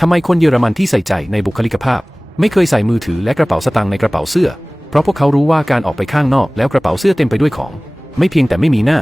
ทำไมคนเยอรมันที่ใส่ใจในบุคลิกภาพ ไม่เคยใส่มือถือและกระเป๋าสตางค์ในกระเป๋าเสื้อ เพราะพวกเขารู้ว่าการออกไปข้างนอกแล้วกระเป๋าเสื้อเต็มไปด้วยของ ไม่เพียงแต่ไม่มีหน้า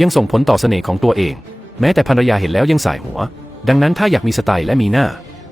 ยังส่งผลต่อเสน่ห์ของตัวเอง แม้แต่ภรรยาเห็นแล้วยังสายหัว ดังนั้นถ้าอยากมีสไตล์และมีหน้า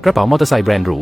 กระเป๋ามอเตอร์ไซค์แบรนด์หรู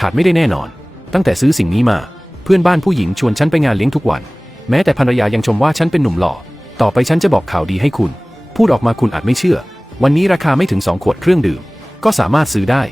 ขาดไม่ได้แน่นอน ตั้งแต่ซื้อสิ่งนี้มา เพื่อนบ้านผู้หญิงชวนฉันไปงานเลี้ยงทุกวัน แม้แต่ภรรยายังชมว่าฉันเป็นหนุ่มหล่อ ต่อไปฉันจะบอกข่าวดีให้คุณ พูดออกมาคุณอาจไม่เชื่อ วันนี้ราคาไม่ถึง2ขวดเครื่องดื่ม ก็สามารถซื้อได้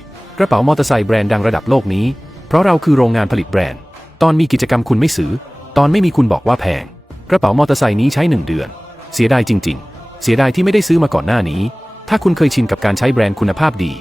กระเป๋ามอเตอร์ไซค์แบรนด์ดังระดับโลกนี้ เพราะเราคือโรงงานผลิตแบรนด์ ตอนมีกิจกรรมคุณไม่ซื้อ ตอนไม่มีคุณบอกว่าแพง กระเป๋ามอเตอร์ไซค์นี้ใช้หนึ่งเดือน เสียดายจริง ๆ เสียดายที่ไม่ได้ซื้อมาก่อนหน้านี้ ถ้าคุณเคยชินกับการใช้แบรนด์คุณภาพดี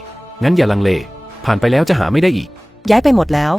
งั้นอย่าลังเล ผ่านไปแล้วจะหาไม่ได้อีก ย้ายไปหมดแล้ว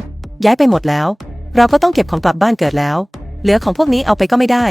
ย้ายไปหมดแล้ว เราก็ต้องเก็บของกลับบ้านเกิดแล้ว เหลือของพวกนี้เอาไปก็ไม่ได้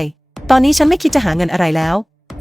ตอนนี้ฉันไม่คิดจะหาเงินอะไรแล้ว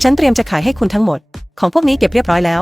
ฉันเตรียมจะขายให้คุณทั้งหมด ของพวกนี้เก็บเรียบร้อยแล้ว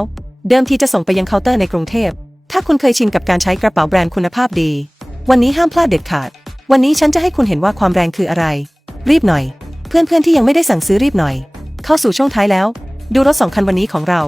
เดิมทีจะส่งไปยังเคาน์เตอร์ในกรุงเทพ ถ้าคุณเคยชินกับการใช้กระเป๋าแบรนด์คุณภาพดี วันนี้ห้ามพลาดเด็ดขาด วันนี้ฉันจะให้คุณเห็นว่าความแรงคืออะไร รีบหน่อย เพื่อนๆที่ยังไม่ได้สั่งซื้อรีบหน่อย เข้าสู่ช่วงท้ายแล้ว ดูรถสองคันวันนี้ของเรา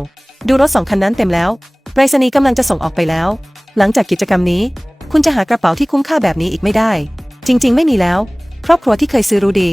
ดูรถสองคันนั้นเต็มแล้วไปรษณีย์กำลังจะส่งออกไปแล้ว หลังจากกิจกรรมนี้ คุณจะหากระเป๋าที่คุ้มค่าแบบนี้อีกไม่ได้ จริง ๆ ไม่มีแล้ว ครอบครัวที่เคยซื้อรู้ดี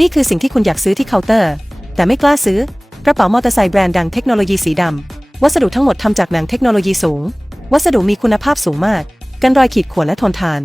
นี่คือสิ่งที่คุณอยากซื้อที่เคาน์เตอร์ แต่ไม่กล้าซื้อกระเป๋ามอเตอร์ไซค์แบรนด์ดังเทคโนโลยีสีดำวัสดุทั้งหมดทำจากหนังเทคโนโลยีสูง วัสดุมีคุณภาพสูงมาก กันรอยขีดข่วนและทนทาน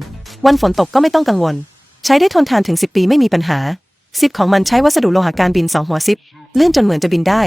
วันฝนตกก็ไม่ต้องกังวล ใช้ได้ทนทานถึง 10 ปีไม่มีปัญหา ซิปของมันใช้วัสดุโลหะการบินสองหัวซิปลื่นจนเหมือนจะบินได้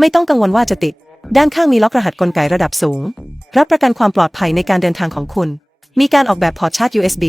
ไม่ต้องกังวลว่าจะติด ด้านข้างมีล็อกรหัสกลไกระดับสูง รับประกันความปลอดภัยในการเดินทางของคุณ มีการออกแบบพอร์ตชาร์จ USB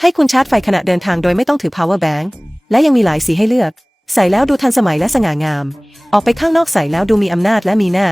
ให้คุณชาร์จไฟขณะเดินทางโดยไม่ต้องถือ power bank และยังมีหลายสีให้เลือก ใส่แล้วดูทันสมัยและสง่างาม ออกไปข้างนอกใส่แล้วดูมีอำนาจและมีหน้า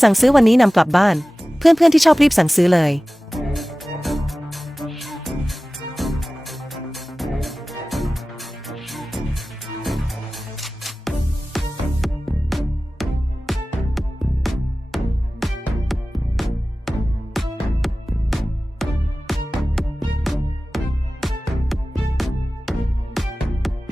สั่งซื้อวันนี้นำกลับบ้าน เพื่อนๆที่ชอบรีบสั่งซื้อเลย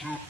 shit.